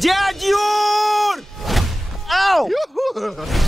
Дядь Юр! Ау!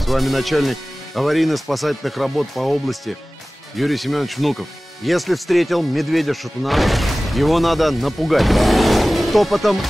С вами начальник аварийно-спасательных работ по области Юрий Семенович Внуков. Если встретил медведя-шатуна, его надо напугать. Топотом,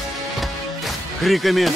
криками,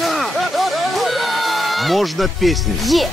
можно песней. Е!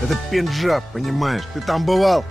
Это Пенджаб, понимаешь? Ты там бывал?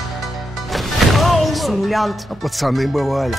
Симулянт. А пацаны бывали.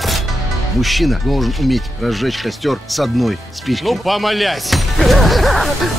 Мужчина должен уметь разжечь костер с одной спички. Ну, помолясь.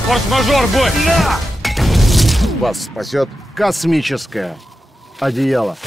Форс-мажор, бой! Вас спасет космическое одеяло.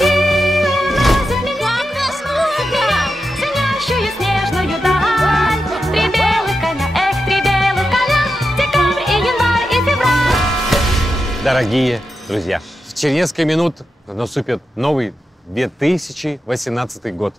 Дорогие друзья, через несколько минут наступит новый 2018 год.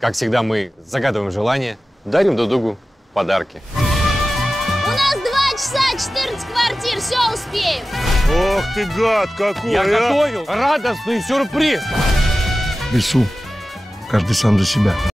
Как всегда, мы загадываем желания, дарим друг другу подарки. У нас два часа 14 квартир, все успеем. Ох ты гад какой, Я а! готовил радостный сюрприз. Лесу каждый сам за себя.